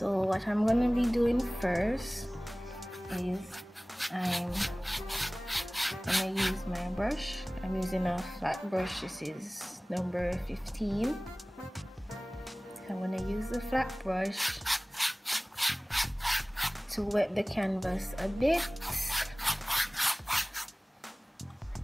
so what I'm gonna be doing first is I'm gonna use my brush. I'm using a flat brush. This is number 15 I'm gonna use the flat brush to wet the canvas a bit.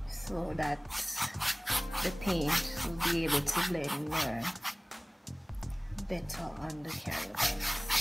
So that the paint will be able to blend more better on the canvas.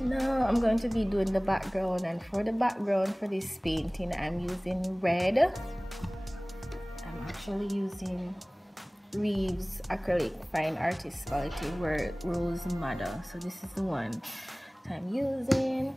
Now I'm going to be doing the background and for the background for this painting I'm using red. I'm actually using Reeves acrylic fine artist quality rose madder so this is the one I'm using.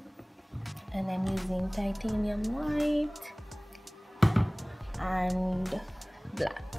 And I'm using titanium white and black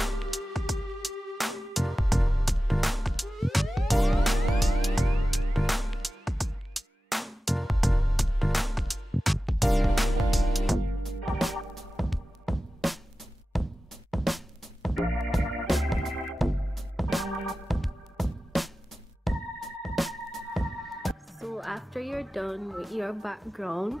after you're done with your background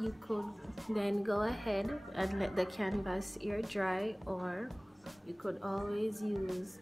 you could then go ahead and let the canvas air dry or you could always use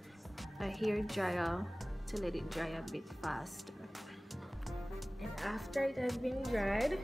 a hair dryer to let it dry a bit faster. And after it has been dried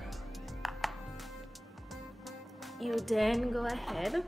you then go ahead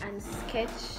and sketch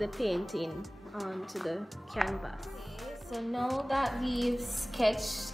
the painting onto the canvas. Okay, so now that we've sketched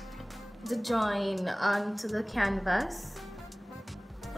the drawing onto the canvas.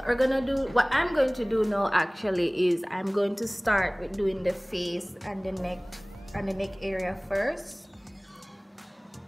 We're gonna do what i'm going to do now actually is i'm going to start with doing the face and the neck and the neck area first.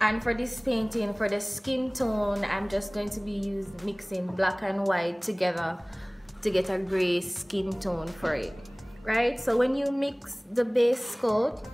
And for this painting for the skin tone i'm just going to be using mixing black and white together to get a gray skin tone for it right? So when you mix the base coat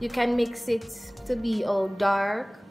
you can mix it to be all dark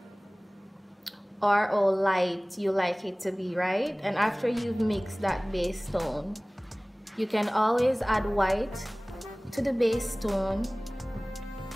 or all light you like it to be right? And after you've mixed that base tone you can always add white to the base tone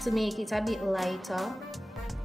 to make it a bit lighter.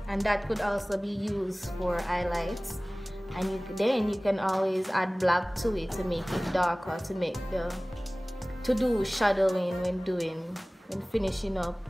And that could also be used for highlights. And you, then you can always add black to it to make it darker to make the to do shadowing when doing when finishing up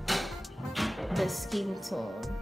the skin tone